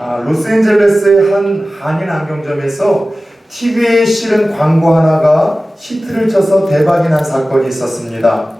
아, 로스앤젤레스의 한 한인 안경점에서 TV에 실은 광고 하나가 히트를 쳐서 대박이 난 사건이 있었습니다.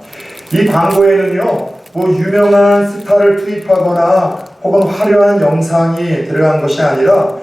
이 광고에는요, 뭐 유명한 스타를 투입하거나 혹은 화려한 영상이 들어간 것이 아니라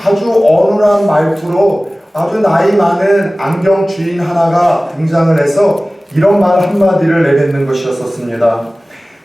아주 어눌한 말투로 아주 나이 많은 안경 주인 하나가 등장을 해서 이런 말 한마디를 내뱉는 것이었었습니다.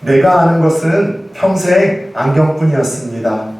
내가 아는 것은 평생 안경뿐이었습니다.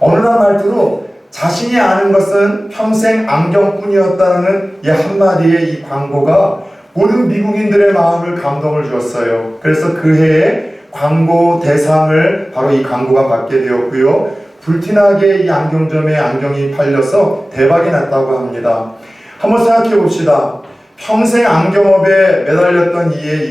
어눌한 말투로 자신이 아는 것은 평생 안경뿐이었다는 이 한마디의 이 광고가 모든 미국인들의 마음을 감동을 주었어요. 그래서 그 해에 광고 대상을 바로 이 광고가 받게 되었고요. 불티나게 이 안경점에 안경이 팔려서 대박이 났다고 합니다. 한번 생각해 봅시다. 평생 안경업에 매달렸던 이의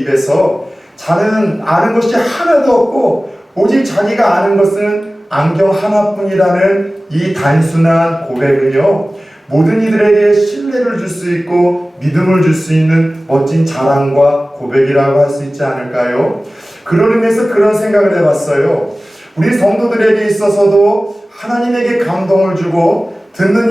입에서 자는 아는 것이 하나도 없고 오직 자기가 아는 것은 안경 하나뿐이라는 이 단순한 고백은요. 모든 이들에게 신뢰를 줄 수 있고 믿음을 줄 수 있는 멋진 자랑과 고백이라고 할 수 있지 않을까요? 그런 의미에서 그런 생각을 해봤어요. 우리 성도들에게 있어서도 하나님에게 감동을 주고 듣는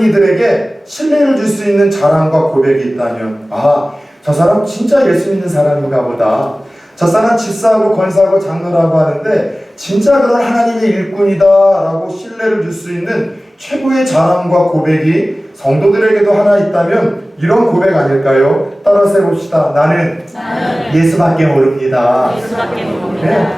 이들에게 신뢰를 줄 수 있는 자랑과 고백이 있다면 아, 저 사람 진짜 예수 믿는 사람인가 보다. 저 사람 집사하고 권사하고 장로라고 하는데 진짜 그런 하나님의 일꾼이다라고 신뢰를 줄 수 있는 최고의 자랑과 고백이 성도들에게도 하나 있다면 이런 고백 아닐까요? 따라서 해봅시다. 나는 나는 예수밖에 모릅니다. 예수밖에 네. 모릅니다.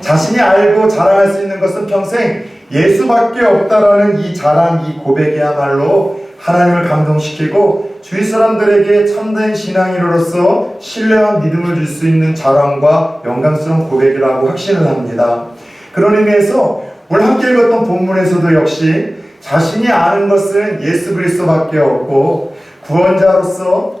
자신이 알고 자랑할 수 있는 것은 평생 예수밖에 없다라는 이 자랑, 이 고백이야말로 하나님을 감동시키고 주위 사람들에게 참된 신앙인으로서 신뢰와 믿음을 줄 수 있는 자랑과 영광스러운 고백이라고 확신을 합니다. 그런 의미에서 오늘 함께 읽었던 본문에서도 역시 자신이 아는 것은 예수 그리스도밖에 없고 구원자로서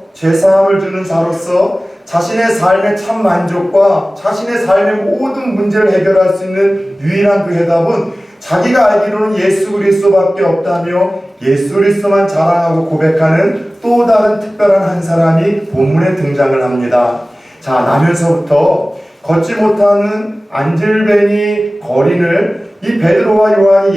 죄사함을 주는 자로서 자신의 삶의 참 만족과 자신의 삶의 모든 문제를 해결할 수 있는 유일한 그 해답은 자기가 알기로는 예수 그리스도밖에 없다며 예수 그리스도만 자랑하고 고백하는 또 다른 특별한 한 사람이 본문에 등장을 합니다. 자, 나면서부터 걷지 못하는 안질베니 거린을 이 베드로와 요한이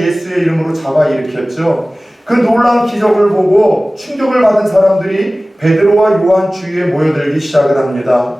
예수의 이름으로 잡아 일으켰죠. 그 놀라운 기적을 보고 충격을 받은 사람들이 베드로와 요한 주위에 모여들기 시작을 합니다.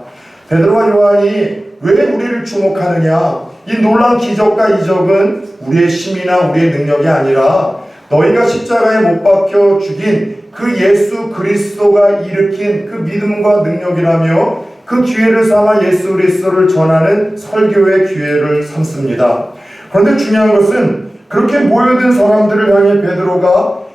베드로와 요한이 왜 우리를 주목하느냐? 이 놀라운 기적과 이적은 우리의 힘이나 우리의 능력이 아니라 너희가 십자가에 못 박혀 죽인 그 예수 그리스도가 일으킨 그 믿음과 능력이라며 그 기회를 삼아 예수 그리스도를 전하는 설교의 기회를 삼습니다. 그런데 중요한 것은 그렇게 모여든 사람들을 향해 베드로가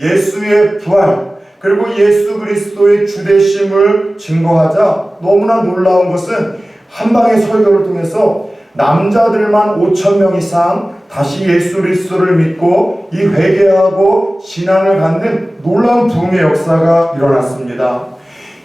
예수의 부활 그리고 예수 그리스도의 주대심을 증거하자 너무나 놀라운 것은 한 방의 설교를 통해서 남자들만 5천 명 이상 다시 예수 그리스도를 믿고 이 회개하고 신앙을 갖는 놀라운 부흥의 역사가 일어났습니다.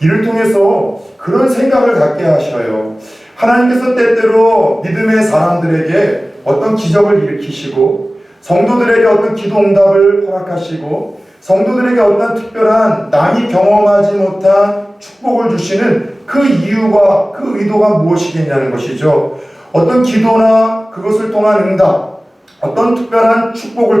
이를 통해서 그런 생각을 갖게 하셔요. 하나님께서 때때로 믿음의 사람들에게 어떤 기적을 일으키시고 성도들에게 어떤 기도 응답을 허락하시고 성도들에게 어떤 특별한 남이 경험하지 못한 축복을 주시는 그 이유가 그 의도가 무엇이겠냐는 것이죠. 어떤 기도나 그것을 통한 응답, 어떤 특별한 축복을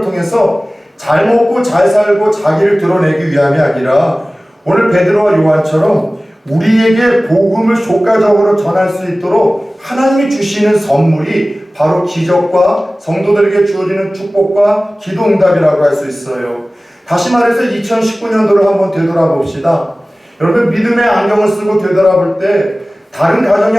통해서 잘 먹고 잘 살고 자기를 드러내기 위함이 아니라 오늘 베드로와 요한처럼 우리에게 복음을 효과적으로 전할 수 있도록 하나님이 주시는 선물이 바로 기적과 성도들에게 주어지는 축복과 기도 응답이라고 할 수 있어요. 다시 말해서 2019년도를 한번 되돌아봅시다. 여러분 믿음의 안경을 쓰고 되돌아볼 때 다른 가정에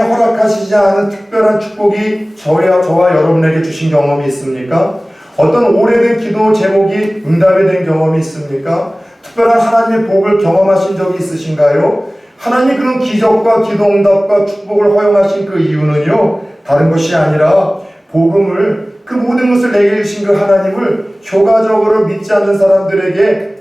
허락하시지 않은 특별한 축복이 저와 저와 여러분에게 주신 경험이 있습니까? 어떤 오래된 기도 제목이 응답이 된 경험이 있습니까? 특별한 하나님의 복을 경험하신 적이 있으신가요? 하나님이 그런 기적과 기도 응답과 축복을 허용하신 그 이유는요, 다른 것이 아니라 복음을 그 모든 것을 내게 주신 그 하나님을 효과적으로 믿지 않는 사람들에게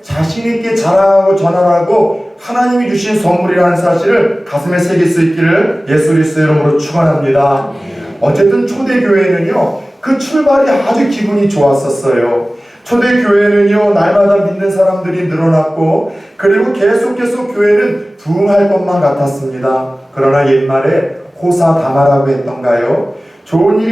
자신 있게 자랑하고 전하라고 하나님이 주신 선물이라는 사실을 가슴에 새길 수 있기를 예수 그리스도 이름으로 축원합니다. 어쨌든 초대 교회는요, 그 출발이 아주 기분이 좋았었어요. 초대교회는요, 날마다 믿는 사람들이 늘어났고, 그리고 계속 계속 교회는 부흥할 것만 같았습니다. 그러나 옛말에 호사 다마라고 했던가요? 좋은 일이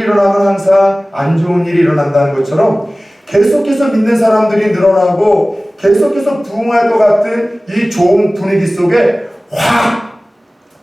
일어나면 항상 안 좋은 일이 일어난다는 것처럼 계속해서 믿는 사람들이 늘어나고 계속해서 부흥할 것 같은 이 좋은 분위기 속에 확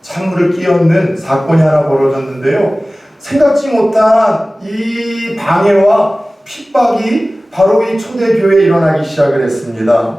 찬물을 끼얹는 사건이 하나 벌어졌는데요. 생각지 못한 이 방해와 핍박이 바로 이 초대교회에 일어나기 시작을 했습니다.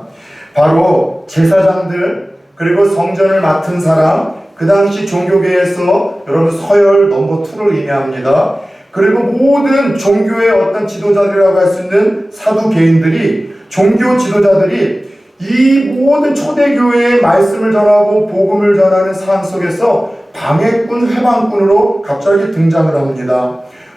바로 제사장들 그리고 성전을 맡은 사람 그 당시 종교계에서 여러분 서열 넘버 2를 의미합니다. 그리고 모든 종교의 어떤 지도자들이라고 할 수 있는 사두 개인들이 종교 지도자들이 이 모든 초대교회의 말씀을 전하고 복음을 전하는 상황 속에서 방해꾼, 회방꾼으로 갑자기 등장을 합니다.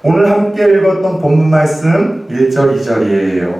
오늘 함께 읽었던 본문 말씀 1절, 2절이에요.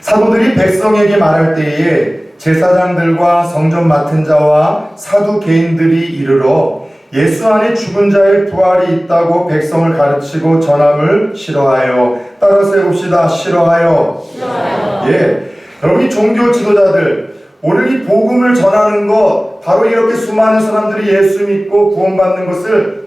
사도들이 백성에게 말할 때에 제사장들과 성전 맡은 자와 사두 개인들이 이르러 예수 안에 죽은 자의 부활이 있다고 백성을 가르치고 전함을 싫어하여 따라서 해봅시다. 싫어하여. 싫어요. 예. 여러분 이 종교 지도자들 오늘 이 복음을 전하는 것 바로 이렇게 수많은 사람들이 예수 믿고 구원받는 것을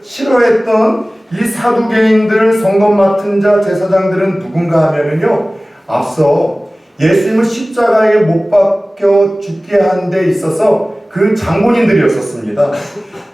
싫어했던 이 사두개인들 성돈 맡은 자 제사장들은 누군가 하면은요 앞서 예수님을 십자가에 못 박혀 죽게 한 데 있어서 그 장본인들이었었습니다.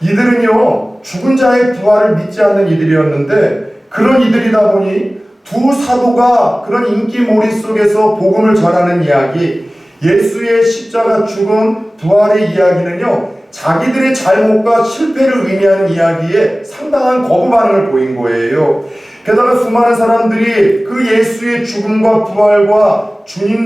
이들은요 죽은 자의 부활을 믿지 않는 이들이었는데 그런 이들이다 보니 두 사도가 그런 인기 몰이 속에서 복음을 전하는 이야기, 예수의 십자가 죽음 부활의 이야기는요, 자기들의 잘못과 실패를 의미하는 이야기에 상당한 거부 반응을 보인 거예요. 게다가 수많은 사람들이 그 예수의 죽음과 부활과 주님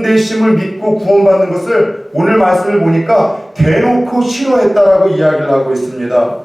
되심을 믿고 구원받는 것을 오늘 말씀을 보니까 대놓고 싫어했다라고 이야기를 하고 있습니다.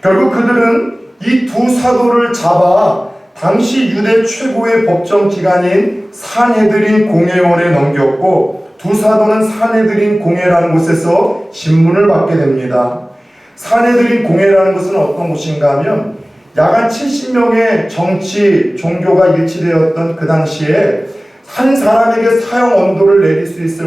결국 그들은 이 두 사도를 잡아 당시 유대 최고의 법정 기관인 산헤드린 공회원에 넘겼고 두 사도는 산헤드린 공회라는 곳에서 신문을 받게 됩니다. 산헤드린 공회라는 것은 어떤 곳인가 하면 약한 70명의 정치, 종교가 일치되었던 그 당시에 한 사람에게 사형 언도를 내릴 수 있을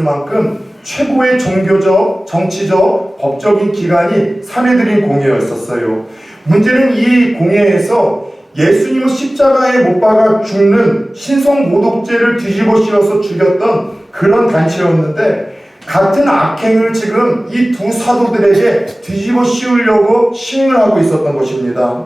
만큼 최고의 종교적, 정치적, 법적인 기관이 산헤드린 공회였었어요. 문제는 이 공회에서 예수님을 십자가에 못 박아 죽는 신성 모독죄를 뒤집어 씌워서 죽였던 그런 단체였는데 같은 악행을 지금 이 두 사도들에게 뒤집어 씌우려고 시행을 하고 있었던 것입니다.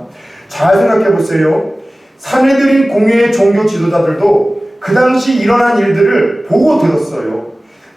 잘 생각해 보세요. 사내들인 공회의 종교 지도자들도 그 당시 일어난 일들을 보고 들었어요.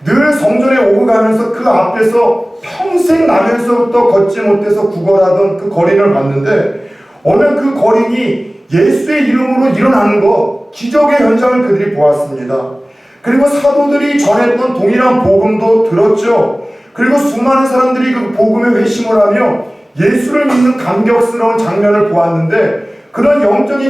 늘 성전에 오고 가면서 그 앞에서 평생 나면서부터 걷지 못해서 구걸하던 그 거린을 봤는데 어느 그 거린이 예수의 이름으로 일어나는 것, 기적의 현장을 그들이 보았습니다. 그리고 사도들이 전했던 동일한 복음도 들었죠. 그리고 수많은 사람들이 그 복음에 회심을 하며 예수를 믿는 감격스러운 장면을 보았는데 그런 영적인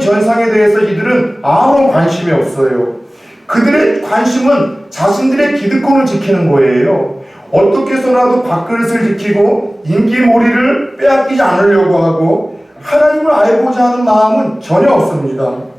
전상에 대해서 이들은 아무런 관심이 없어요. 그들의 관심은 자신들의 기득권을 지키는 거예요. 어떻게 해서라도 밥그릇을 지키고 인기몰이를 빼앗기지 않으려고 하고 하나님을 알고자 하는 마음은 전혀 없습니다.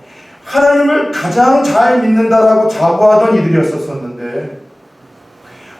하나님을 가장 잘 믿는다라고 자부하던 이들이었었는데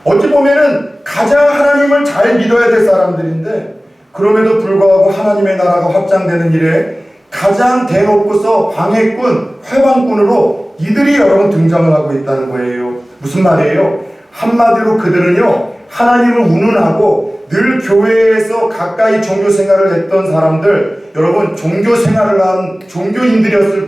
어찌 보면은 가장 하나님을 잘 믿어야 될 사람들인데 그럼에도 불구하고 하나님의 나라가 확장되는 일에 가장 대놓고서 방해꾼, 회방꾼으로 이들이 여러분 등장을 하고 있다는 거예요. 무슨 말이에요? 한마디로 그들은요, 하나님을 운운하고 늘 교회에서 가까이 종교 생활을 했던 사람들, 여러분, 종교 생활을 한 종교인들이었을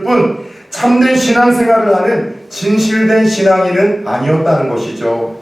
뿐, 참된 신앙 생활을 하는 진실된 신앙인은 아니었다는 것이죠.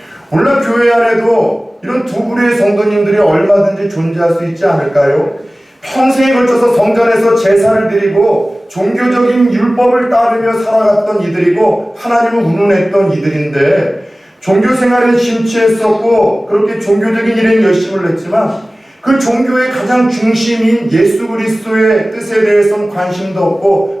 물론 교회 안에도 이런 두 부류의 성도님들이 얼마든지 존재할 수 있지 않을까요? 평생에 걸쳐서 성전에서 제사를 드리고 종교적인 율법을 따르며 살아갔던 이들이고 하나님을 운운했던 이들인데 종교 생활에 심취했었고 그렇게 종교적인 일에 열심을 했지만 그 종교의 가장 중심인 예수 그리스도의 뜻에 대해서는 관심도 없고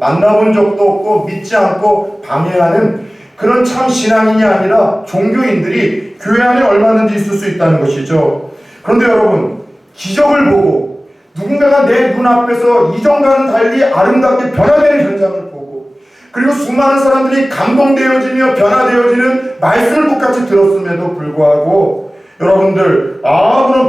만나본 적도 없고 믿지 않고 방해하는 그런 참 신앙인이 아니라 종교인들이 교회 안에 얼마든지 있을 수 있다는 것이죠. 그런데 여러분 기적을 보고 누군가가 내 눈앞에서 이전과는 달리 아름답게 변화되는 현장을 보고 그리고 수많은 사람들이 감동되어지며 변화되어지는 말씀을 똑같이 들었음에도 불구하고 여러분들 아무런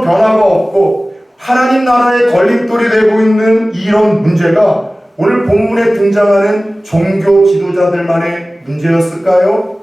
변화가 없고 하나님 나라의 걸림돌이 되고 있는 이런 문제가 오늘 본문에 등장하는 종교 지도자들만의 문제였을까요?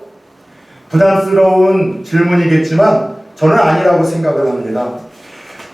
부담스러운 질문이겠지만 저는 아니라고 생각을 합니다.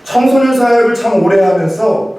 청소년 사역을 참 오래 하면서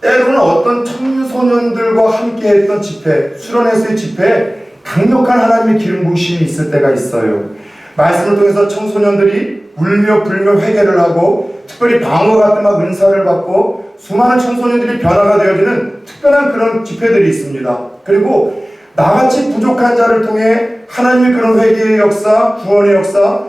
때로는 어떤 청소년들과 함께 했던 집회, 수련회수의 집회에 강력한 하나님의 기름 부으심이 있을 때가 있어요. 말씀을 통해서 청소년들이 울며 불며 회개를 하고 특별히 방어 같은 막 은사를 받고 수많은 청소년들이 변화가 되어지는 특별한 그런 집회들이 있습니다. 그리고 나같이 부족한 자를 통해 하나님의 그런 회개의 역사, 구원의 역사,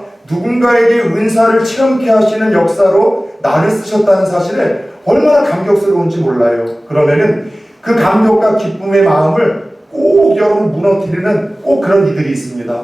누군가에게 은사를 체험케 하시는 역사로 나를 쓰셨다는 사실에 얼마나 감격스러운지 몰라요. 그러면은 그 감격과 기쁨의 마음을 꼭 여러분 무너뜨리는 꼭 그런 이들이 있습니다.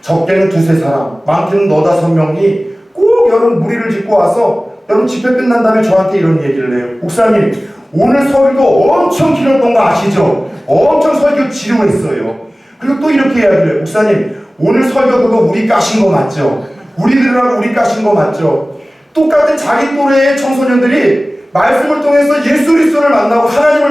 적게는 두세 사람, 많게는 너다섯 명이 꼭 여러분 무리를 짓고 와서 여러분 집회 끝난 다음에 저한테 이런 얘기를 해요. 목사님, 오늘 설교 엄청 길었던 거 아시죠? 엄청 설교 지루했어요. 그리고 또 이렇게 이야기를 해요. 목사님, 오늘 설교 그거 우리 까신 거 맞죠? 우리들하고 우리 까신 거 맞죠? 똑같은 자기 또래의 청소년들이 말씀을 통해서 예수 그리스도를 만나고 하나님을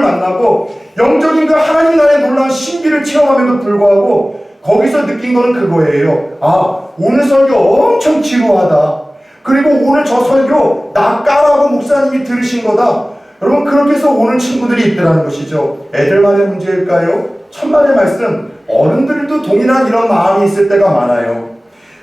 만나고 영적인 그 하나님 나라의 놀라운 신비를 체험함에도 불구하고 거기서 느낀 거는 그거예요. 아, 오늘 설교 엄청 지루하다. 그리고 오늘 저 설교 나 까라고 목사님이 들으신 거다. 여러분 그렇게 해서 오는 친구들이 있더라는 것이죠. 애들만의 문제일까요? 천만의 말씀 어른들도 동일한 이런 마음이 있을 때가 많아요.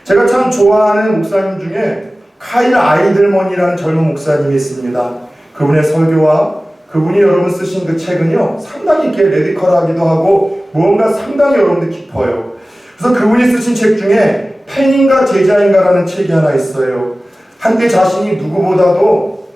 제가 참 좋아하는 목사님 중에 카일 아이들먼이라는 젊은 목사님이 있습니다. 그분의 설교와 그분이 여러분 쓰신 그 책은요 상당히 이렇게 레디컬하기도 하고 뭔가 상당히 여러분들 깊어요. 그래서 그분이 쓰신 책 중에 팬인가 제자인가라는 책이 하나 있어요. 한때 자신이 누구보다도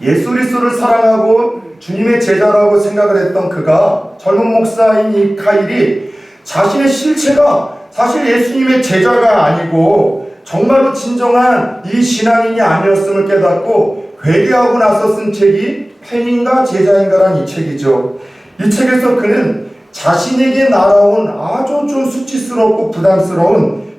예수 그리스도를 사랑하고 주님의 제자라고 생각을 했던 그가 젊은 목사인 이 카일이 자신의 실체가 사실 예수님의 제자가 아니고 정말로 진정한 이 신앙인이 아니었음을 깨닫고 회개하고 나서 쓴 책이 팬인가 제자인가란 이 책이죠. 이 책에서 그는 자신에게 날아온 아주 좀 수치스럽고 부담스러운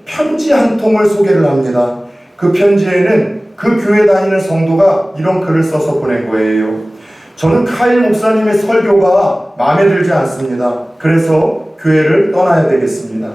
편지 한 통을 소개를 합니다. 그 편지에는 그 교회 다니는 성도가 이런 글을 써서 보낸 거예요. 저는 카일 목사님의 설교가 마음에 들지 않습니다. 그래서 교회를 떠나야 되겠습니다.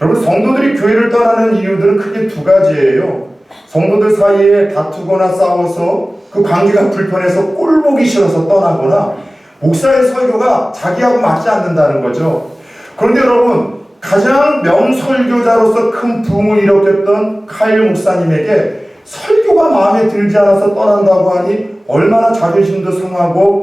여러분 성도들이 교회를 떠나는 이유들은 크게 두 가지예요. 성도들 사이에 다투거나 싸워서 그 관계가 불편해서 꼴 보기 싫어서 떠나거나 목사의 설교가 자기하고 맞지 않는다는 거죠. 그런데 여러분 가장 명설교자로서 큰 부흥을 일으켰던 카일 목사님에게 설교가 마음에 들지 않아서 떠난다고 하니 얼마나 자존심도 상하고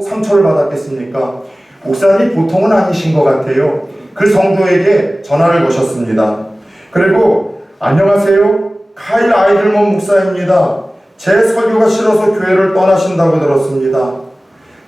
상처를 받았겠습니까? 목사님 보통은 아니신 것 같아요. 그 성도에게 전화를 거셨습니다. 그리고 안녕하세요. 카일 아이들몬 목사입니다. 제 설교가 싫어서 교회를 떠나신다고 들었습니다.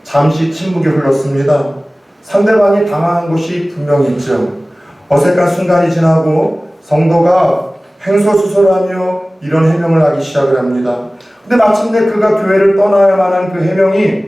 잠시 침묵이 흘렀습니다. 상대방이 당황한 곳이 분명히 있죠. 어색한 순간이 지나고 성도가 횡설수설하며 이런 해명을 하기 시작을 합니다. 근데 마침내 그가 교회를 떠나야만 한 그 해명이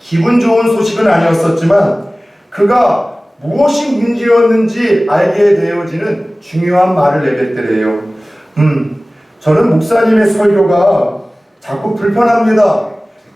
기분 좋은 소식은 아니었었지만 그가 무엇이 문제였는지 알게 되어지는 중요한 말을 내뱉더래요. 음, 저는 목사님의 설교가 자꾸 불편합니다.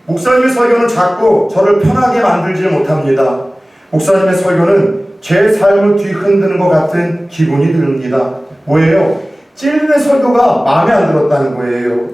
목사님의 설교는 자꾸 저를 편하게 만들지 못합니다. 목사님의 설교는 제 삶을 뒤흔드는 것 같은 기분이 듭니다. 뭐예요? 찔리는 설교가 마음에 안 들었다는 거예요.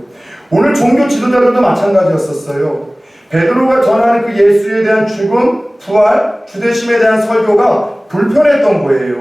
오늘 종교 지도자들도 마찬가지였었어요. 베드로가 전하는 그 예수에 대한 죽음, 부활, 주대심에 대한 설교가 불편했던 거예요.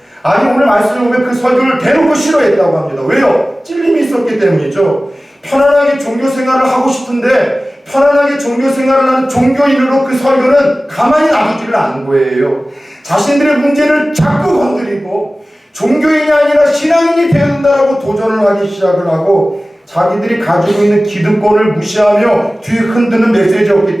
아니 오늘 말씀을 보면 그 설교를 대놓고 싫어했다고 합니다. 왜요? 찔림이 있었기 때문이죠. 편안하게 종교 생활을 하고 싶은데 편안하게 종교 생활을 하는 종교인으로 그 설교는 가만히 놔두지를 않은 거예요. 자신들의 문제를 자꾸 건드리고 종교인이 아니라 신앙인이 되어야 된다라고 도전을 하기 시작을 하고 자기들이 가지고 있는 기득권을 무시하며 뒤 흔드는 메시지였기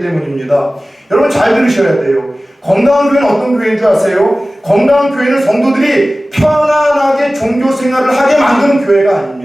때문입니다. 여러분 잘 들으셔야 돼요. 건강한 교회는 어떤 교회인 줄 아세요? 건강한 교회는 성도들이 편안하게 종교 생활을 하게 만드는 교회가 아닙니다.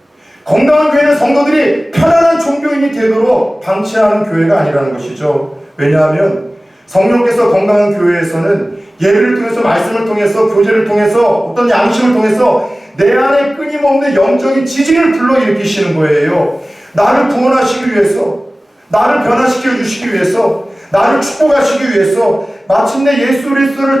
건강한 교회는 성도들이 편안한 종교인이 되도록 방치하는 교회가 아니라는 것이죠. 왜냐하면 성령께서 건강한 교회에서는 예배를 통해서 말씀을 통해서 교제를 통해서 어떤 양심을 통해서 내 안에 끊임없는 영적인 지진을 불러일으키시는 거예요. 나를 구원하시기 위해서, 나를 변화시켜 주시기 위해서, 나를 축복하시기 위해서, 마침내 예수 그리스도를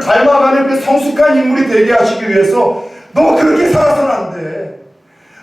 닮아가는 그 성숙한 인물이 되게 하시기 위해서 너 그렇게 살아서는 안 돼.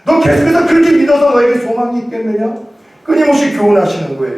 너 계속해서 그렇게 믿어서 너에게 소망이 있겠느냐? 끊임없이 교훈하시는 거예요.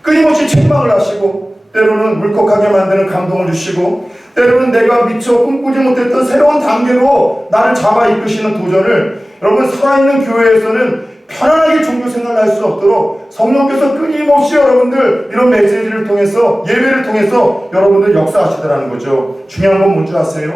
끊임없이 책망을 하시고 때로는 울컥하게 만드는 감동을 주시고 때로는 내가 미처 꿈꾸지 못했던 새로운 단계로 나를 잡아 이끄시는 도전을 여러분 살아있는 교회에서는 편안하게 종교 생활을 할 수 없도록 성령께서 끊임없이 여러분들 이런 메시지를 통해서 예배를 통해서 여러분들 역사하시더라는 거죠. 중요한 건 뭔지 아세요?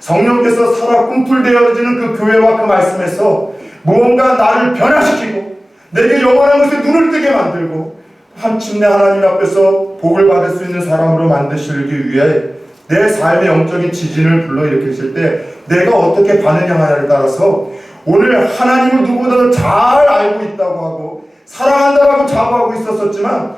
성령께서 살아 꿈틀대어지는 그 교회와 그 말씀에서 무언가 나를 변화시키고 내게 영원한 것에 눈을 뜨게 만들고 한침내 하나님 앞에서 복을 받을 수 있는 사람으로 만드시기 위해 내 삶의 영적인 지진을 불러일으키실 때 내가 어떻게 반응하냐를 따라서 오늘 하나님을 누구보다도 잘 알고 있다고 하고 사랑한다라고 자부하고 있었었지만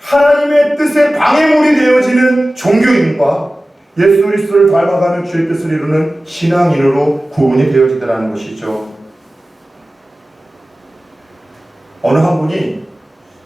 하나님의 뜻에 방해물이 되어지는 종교인과 예수 그리스도를 닮아가는 주의 뜻을 이루는 신앙인으로 구분이 되어지더라는 것이죠. 어느 한 분이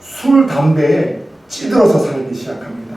술, 담배에 찌들어서 살기 시작합니다.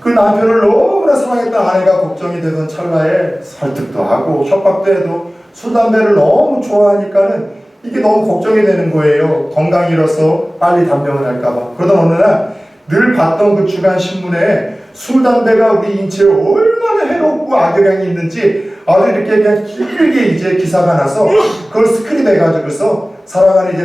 그 남편을 너무나 사랑했던 아내가 걱정이 되던 찰나에 설득도 하고 협박도 해도 술, 담배를 너무 좋아하니까는 이게 너무 걱정이 되는 거예요. 건강 잃어서 빨리 단명을 할까봐. 그러던 어느 날 늘 봤던 그 주간 신문에 술, 담배가 우리 인체에 얼마나 해롭고 악영향이 있는지 아주 이렇게 그냥 길게 이제 기사가 나서 그걸 스크립 해가지고서 사랑하는 이제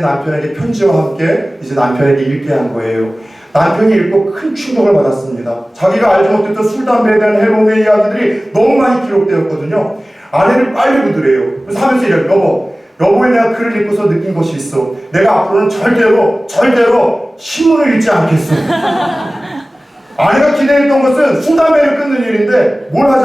남편에게 편지와 함께 이제 남편에게 읽게 한 거예요. 남편이 읽고 큰 충격을 받았습니다. 자기가 알지 못했던 술, 담배에 대한 해로움의 이야기들이 너무 많이 기록되었거든요. 아내를 빨리 부드래요. 그래서 하면서 이래요. 여보, 여보의 내가 글을 읽고서 느낀 것이 있어. 내가 앞으로는 절대로, 절대로 신문을 읽지 않겠어. 아내가 기대했던 것은 술, 담배를 끊는 일인데 뭘 하지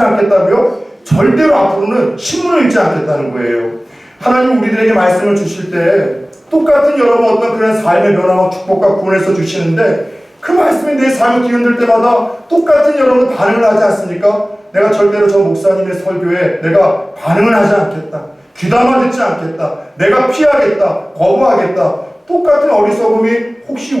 않겠다고요? 절대로 앞으로는 신문을 읽지 않겠다는 거예요. 하나님 우리들에게 말씀을 주실 때 똑같은 여러분 어떤 그런 삶의 변화와 축복과 구원에서 주시는데 그 말씀이 내 삶을 뒤흔들 때마다 똑같은 여러분 반응을 하지 않습니까? 내가 절대로 저 목사님의 설교에 내가 반응을 하지 않겠다. 귀담아 듣지 않겠다. 내가 피하겠다. 거부하겠다. 똑같은 어리석음이 혹시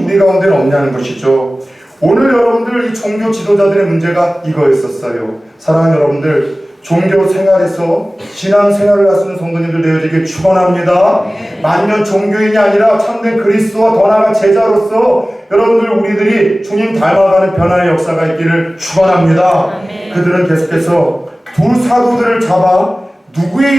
우리 가운데는 없냐는 것이죠. 오늘 여러분들 이 종교 지도자들의 문제가 이거였었어요. 사랑하는 여러분들, 종교 생활에서 신앙 생활을 하시는 성도님들 되어지길 축원합니다. 만년 종교인이 아니라 참된 그리스도와 더 나아가 제자로서 여러분들 우리들이 주님 닮아가는 변화의 역사가 있기를 축원합니다. 그들은 계속해서 두 사도들을 잡아 누구의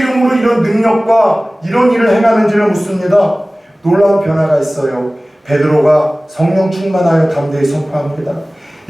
이름으로 이런 능력과 이런 일을 행하는지를 묻습니다. 놀라운 변화가 있어요. 베드로가 성령 충만하여 담대히 선포합니다.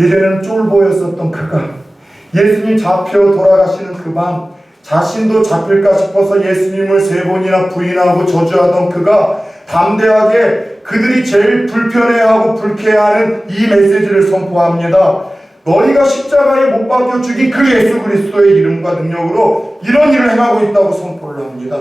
예전에는 쫄보였었던 그가 예수님 잡혀 돌아가시는 그 밤 자신도 잡힐까 싶어서 예수님을 세 번이나 부인하고 저주하던 그가 담대하게 그들이 제일 불편해하고 불쾌해하는 이 메시지를 선포합니다. 너희가 십자가에 못 박혀 죽인 그 예수 그리스도의 이름과 능력으로 이런 일을 행하고 있다고 선포를 합니다.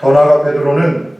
더 나아가 베드로는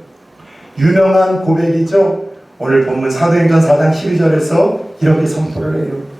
유명한 고백이죠. 오늘 본문 사도행전 4장 12절에서 이렇게 선포를 해요.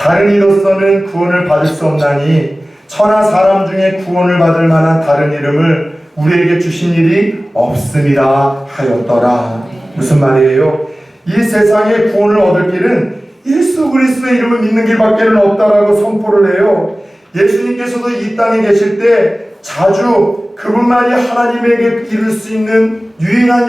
다른 이로서는 구원을 받을 수 없나니 천하 사람 중에 구원을 받을 만한 다른 이름을 우리에게 주신 일이 없습니다 하였더라. 무슨 말이에요? 이 세상에 구원을 얻을 길은 예수 그리스도의 이름을 믿는 길밖에는 없다라고 선포를 해요. 예수님께서도 이 땅에 계실 때 자주 그분만이 하나님에게 이룰 수 있는 유일한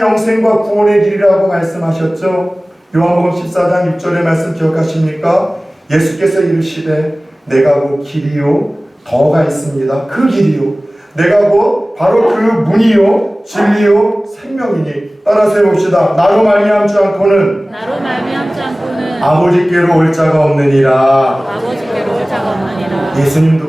영생과 구원의 길이라고 말씀하셨죠. 요한복음 14장 6절의 말씀 기억하십니까? 예수께서 이르시되 내가 곧 길이요 더가 있습니다. 그 길이요. 내가 곧 바로 그 문이요 진리요 생명이니 따라서 해봅시다. 나로 말미암지 않고는 나로 말미암지 않고는 아버지께로 올 자가 없느니라. 아버지께로 올 자가 없느니라. 예수님도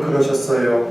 그러셨어요.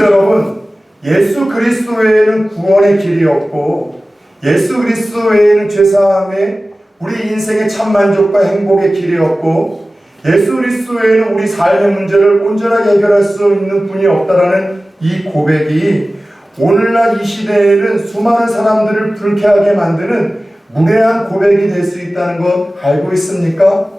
여러분, 예수 그리스도 외에는 구원의 길이 없고, 예수 그리스도 외에는 죄사함에 우리 인생의 참 만족과 행복의 길이 없고, 예수 그리스도 외에는 우리 삶의 문제를 온전하게 해결할 수 있는 분이 없다라는 이 고백이 오늘날 이 시대에는 수많은 사람들을 불쾌하게 만드는 무례한 고백이 될 수 있다는 것 알고 있습니까?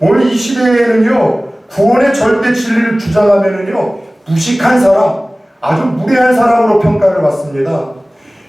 오늘 이 시대에는요, 구원의 절대 진리를 주장하면은요, 무식한 사람, 아주 무례한 사람으로 평가를 받습니다.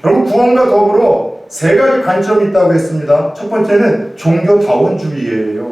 여러분, 구원과 더불어 세 가지 관점이 있다고 했습니다. 첫 번째는 종교다원주의예요.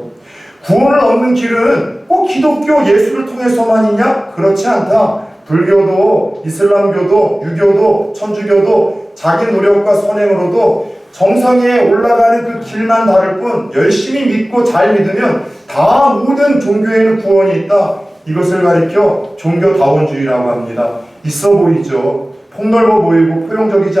구원을 얻는 길은 꼭꼭 기독교 예수를 통해서만이냐? 그렇지 않다. 불교도, 이슬람교도, 유교도, 천주교도 자기 노력과 선행으로도 정상에 올라가는 그 길만 다를 뿐 열심히 믿고 잘 믿으면 다 모든 종교에는 구원이 있다. 이것을 가리켜 종교다원주의라고 합니다. 있어 보이죠. 폭넓어 보이고 포용적이지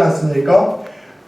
않습니까?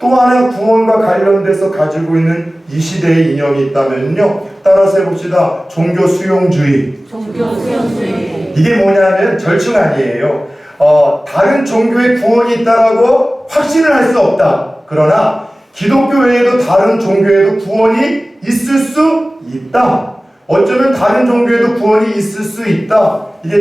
또 하나 구원과 관련돼서 가지고 있는 이 시대의 이념이 있다면요. 따라서 해봅시다. 종교 수용주의. 종교 수용주의. 이게 뭐냐면 절충 아니에요. 어, 다른 종교에 구원이 있다라고 확신을 할 수 없다. 그러나 기독교 외에도 다른 종교에도 구원이 있을 수 있다. 어쩌면 다른 종교에도 구원이 있을 수 있다. 이게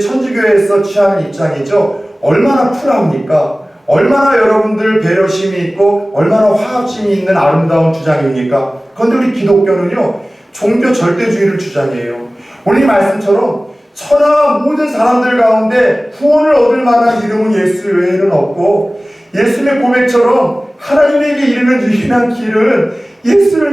천주교에서 취하는 입장이죠. 얼마나 쿨합니까? 얼마나 여러분들 배려심이 있고 얼마나 화합심이 있는 아름다운 주장입니까? 그런데 우리 기독교는요 종교 절대주의를 주장해요. 이 말씀처럼 천하 모든 사람들 가운데 구원을 얻을 만한 이름은 예수 외에는 없고 예수의 고백처럼 하나님에게 이르는 유일한 길은 예수를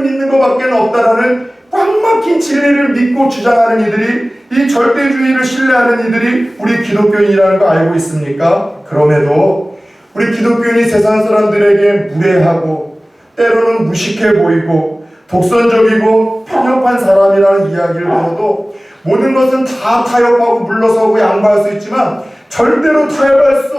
믿는 것밖에 없다라는 꽉 막힌 진리를 믿고 주장하는 이들이 이 절대주의를 신뢰하는 이들이 우리 기독교인이라는 거 알고 있습니까? 그럼에도 우리 기독교인이 세상 사람들에게 무례하고 때로는 무식해 보이고 독선적이고 편협한 사람이라는 이야기를 들어도 모든 것은 다 타협하고 물러서고 양보할 수 있지만 절대로 타협할 수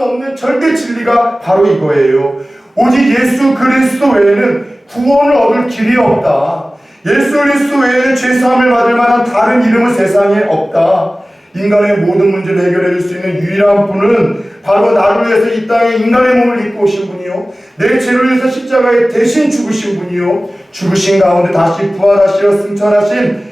없는 절대 진리가 바로 이거예요. 오직 예수 그리스도 외에는 구원을 얻을 길이 없다. 예수 그리스도 외에는 죄사함을 받을 만한 다른 이름은 세상에 없다. 인간의 모든 문제를 해결해 줄 수 있는 유일한 분은 바로 나를 위해서 이 땅에 인간의 몸을 입고 오신 분이요. 내 죄를 위해서 십자가에 대신 죽으신 분이요. 죽으신 가운데 다시 부활하시어 승천하신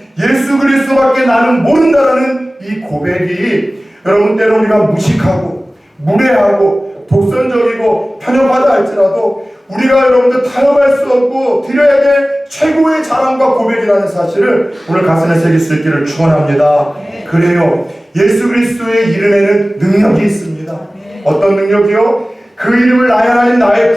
예수 그리스도밖에 나는 모른다라는 이 고백이 여러분 때로 우리가 무식하고 무례하고 독선적이고 편협하다 할지라도 우리가 여러분들 타협할 수 없고 드려야 될 최고의 자랑과 고백이라는 사실을 오늘 가슴에 새길 수 있기를 축원합니다. 그래요. 예수 그리스도의 이름에는 능력이 있습니다. 어떤 능력이요? 그 이름을 나의 하나님 나의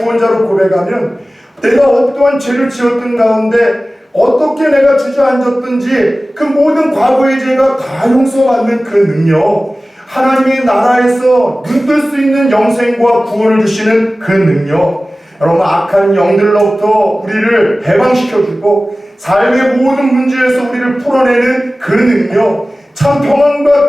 구원자로 고백하면 내가 어떠한 죄를 지었던 가운데 어떻게 내가 주저앉았든지 그 모든 과거의 죄가 다 용서받는 그 능력 하나님의 나라에서 눈뜰 수 있는 영생과 구원을 주시는 그 능력 여러분 악한 영들로부터 우리를 해방시켜주고 삶의 모든 문제에서 우리를 풀어내는 그 능력 참 평안과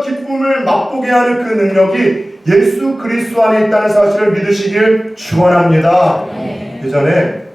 기쁨을 맛보게 하는 그 능력이 예수 그리스도 안에 있다는 사실을 믿으시길 축원합니다. 그 전에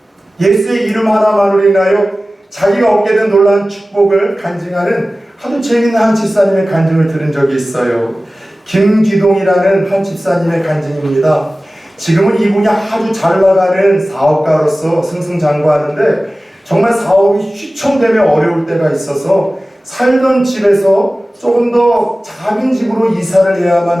예수의 이름 하나만으로 인하여 자기가 얻게 된 놀라운 축복을 간증하는 아주 재미있는 한 집사님의 간증을 들은 적이 있어요. 김기동이라는 한 집사님의 간증입니다. 지금은 이분이 아주 잘 나가는 사업가로서 승승장구하는데 정말 사업이 휘청되며 어려울 때가 있어서 살던 집에서 조금 더 작은 집으로 이사를 해야만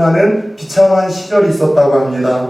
하는 비참한 시절이 있었다고 합니다.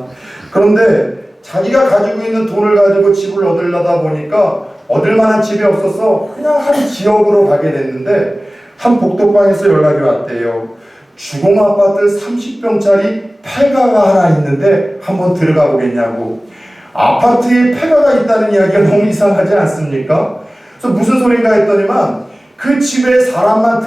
그런데 자기가 가지고 있는 돈을 가지고 집을 얻으려다 보니까 얻을 만한 집이 없어서 그냥 한 지역으로 가게 됐는데 한 복도방에서 연락이 왔대요. 주공 아파트 30평짜리 폐가가 하나 있는데 한번 들어가 보겠냐고. 아파트에 폐가가 있다는 이야기가 너무 이상하지 않습니까? 그래서 무슨 소린가 했더니만 그 집에 사람만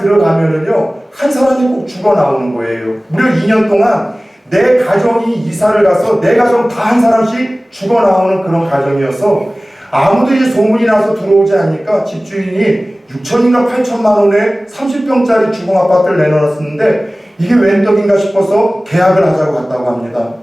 들어가면은요 한 사람이 꼭 죽어 나오는 거예요. 무려 2년 동안 내 가정이 이사를 가서 내 가정 다 한 사람씩 죽어 나오는 그런 가정이어서 아무도 이제 소문이 나서 들어오지 않으니까 집주인이 6천인가 8천만 원에 30평짜리 주공 아파트를 내놓았었는데 이게 웬 떡인가 싶어서 계약을 하자고 갔다고 합니다.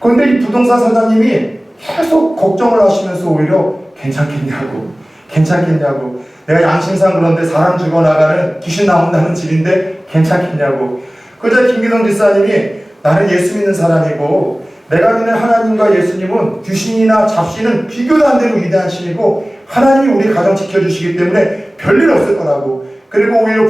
그런데 이 부동산 사장님이 계속 걱정을 하시면서 오히려 괜찮겠냐고, 괜찮겠냐고. 내가 양심상 그런데 사람 죽어나가는 귀신 나온다는 집인데 괜찮겠냐고. 그러자 김기동 집사님이 나는 예수 믿는 사람이고 내가 믿는 하나님과 예수님은 귀신이나 잡신은 비교도 안 되는 위대한 신이고 하나님이 우리 가정 지켜주시기 때문에 별일 없을 거라고 그리고 오히려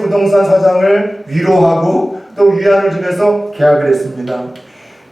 부동산 사장을 위로하고 또 위안을 주면서 계약을 했습니다.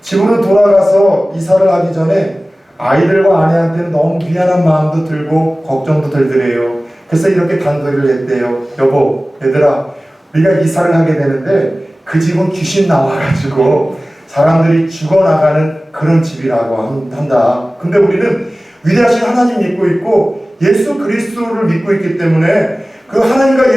집으로 돌아가서 이사를 하기 전에 아이들과 아내한테는 너무 미안한 마음도 들고 걱정도 들더래요. 그래서 이렇게 단도리를 했대요. 여보, 얘들아, 우리가 이사를 하게 되는데 그 집은 귀신 나와가지고 사람들이 죽어나가는 그런 집이라고 한- 한다. 근데 우리는 위대하신 하나님 믿고 있고 예수 그리스도를 믿고 있기 때문에 그 하나님과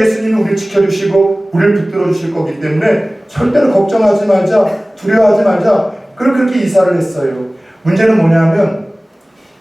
예수님이 우리를 지켜주시고 우리를 붙들어 주실 거기 때문에 절대로 걱정하지 말자 두려워하지 말자 그렇게 이사를 했어요. 문제는 뭐냐면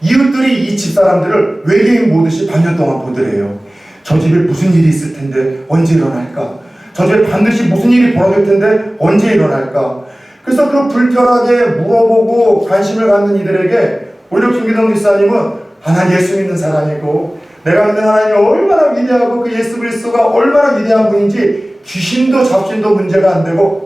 이웃들이 이 집 사람들을 외계인 보듯이 반년 동안 보더래요. 저 집에 무슨 일이 있을 텐데 언제 일어날까? 저 집에 반드시 무슨 일이 벌어질 텐데 언제 일어날까? 그래서 그 불편하게 물어보고 관심을 갖는 이들에게 오히려 김기동 집사님은 하나님 예수 믿는 사람이고 내가 믿는 하나님이 얼마나 위대하고 그 예수 그리스도가 얼마나 위대한 분인지 귀신도 잡신도 문제가 안 되고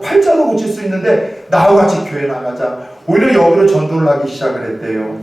팔자도 고칠 수 있는데 나와 같이 교회 나가자 오히려 역으로 전도를 하기 시작을 했대요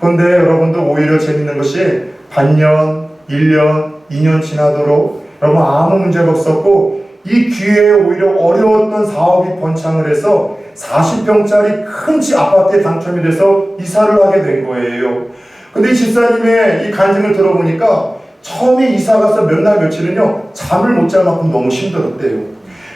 그런데 여러분도 오히려 재밌는 것이 반년, 1년, 2년 지나도록 여러분 아무 문제가 없었고 이 기회에 오히려 어려웠던 사업이 번창을 해서 40평짜리 큰 집 아파트에 당첨이 돼서 이사를 하게 된 거예요. 근데 이 집사님의 이 간증을 들어보니까 처음에 이사 가서 몇 날 며칠은요 잠을 못 잘 만큼 너무 힘들었대요.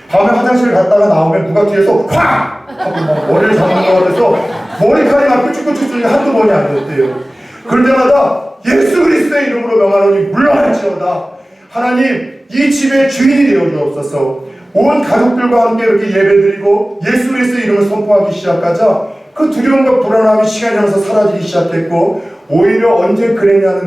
밤에 화장실 갔다가 나오면 누가 뒤에서 확 하고 막 머리를 잡는 거 같아서 머리카락이 막 삐쭉삐쭉 뚫리는 한두 번이 아니었대요. 그럴 때마다 예수 그리스도의 이름으로 명하노니 물러날지어다. 하나님 이 집의 주인이 되어 주옵소서. 온 가족들과 함께 이렇게 예배드리고 예수 그리스도의 이름을 선포하기 시작하자 그 두려움과 불안함이 시간이 지나면서 사라지기 시작했고 오히려 언제 그랬냐는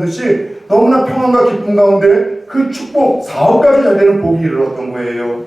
듯이 너무나 평안과 기쁨 가운데 그 축복 사업까지 잘 되는 복이 이르렀던 거예요.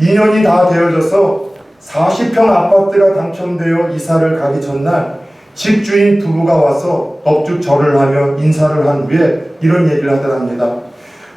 2년이 다 되어져서 40평 아파트가 당첨되어 이사를 가기 전날 집주인 두부가 와서 넙죽 절을 하며 인사를 한 후에 이런 얘기를 하더랍니다.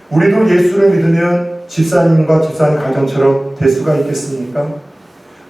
우리도 예수를 믿으면 집사님과 집사님 가정처럼 될 수가 있겠습니까?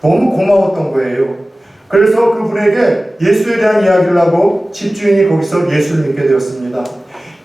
너무 고마웠던 거예요. 그래서 그분에게 예수에 대한 이야기를 하고 집주인이 거기서 예수를 믿게 되었습니다.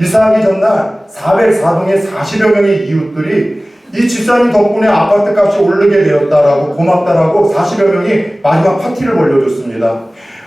이사하기 전날 404동의 40여 명의 이웃들이 이 집사님 덕분에 아파트 값이 오르게 되었다라고 고맙다라고 40여 명이 마지막 파티를 벌려줬습니다.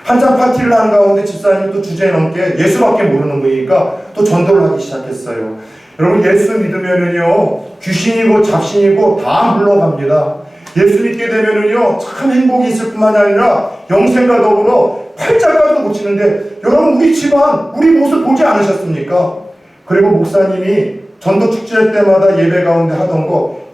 한참 파티를 하는 가운데 집사님도 주제 넘게 예수밖에 모르는 분이니까 또 전도를 하기 시작했어요. 여러분 예수 믿으면은요 귀신이고 잡신이고 다 물러갑니다. 예수 믿게 되면은요 참 행복이 있을 뿐만 아니라 영생과 더불어 팔자까지도 고치는데 여러분 우리 집안 우리 모습 보지 않으셨습니까? 그리고 목사님이 전도 축제할 때마다 예배 가운데 하던 거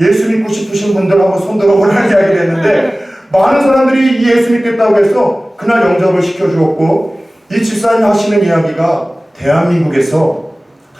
예수 믿고 싶으신 분들 한번 손들어 보라는 이야기를 했는데 많은 사람들이 이 예수 믿겠다고 해서 그날 영접을 시켜주었고 이 집사님 하시는 이야기가 대한민국에서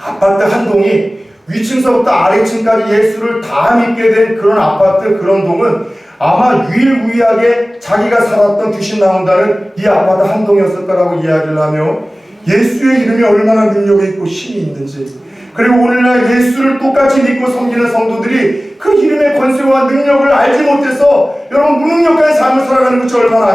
아파트 한 동이 위층서부터 아래층까지 예수를 다 믿게 된 그런 아파트 그런 동은 아마 유일무이하게 자기가 살았던 귀신 나온다는 이 아파트 한 동이었을 거라고 이야기를 하며 예수의 이름이 얼마나 능력이 있고 힘이 있는지 그리고 오늘날 예수를 똑같이 믿고 섬기는 성도들이 그 이름의 권세와 능력을 알지 못해서 여러분 무능력한 삶을 살아가는 것이 얼마나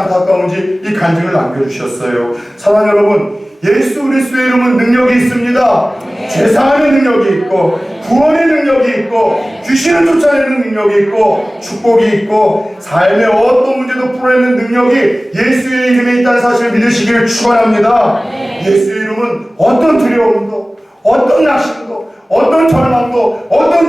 안타까운지 이 간증을 남겨주셨어요. 사랑 여러분 예수 그리스도의 이름은 능력이 있습니다. 죄사하는 능력이 있고 구원의 능력이 있고 귀신을 쫓아내는 능력이 있고 축복이 있고 삶의 어떤 문제도 풀어내는 능력이 예수의 이름에 있다는 사실을 믿으시기를 축원합니다. 예수의 이름은 어떤 두려움도 어떤 낙심도 어떤 절망도 어떤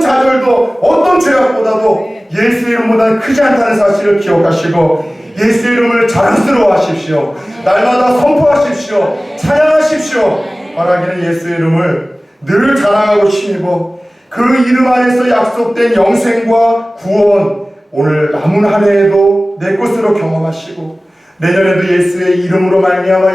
좌절도 어떤 죄악보다도 예수의 이름보다 크지 않다는 사실을 기억하시고 예수의 이름을 자랑스러워하십시오. 날마다 선포하십시오. 찬양하십시오. 바라기는 예수의 이름을 늘 자랑하고 힘입어 그 이름 안에서 약속된 영생과 구원 오늘 남은 한 해에도 내 것으로 경험하시고 내년에도 예수의 이름으로 말미암아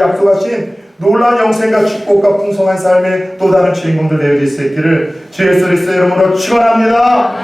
약속하신 놀라운 영생과 축복과 풍성한 삶의 또 다른 주인공들 되어질 수 있기를 주 예수 그리스도의 이름으로 축원합니다.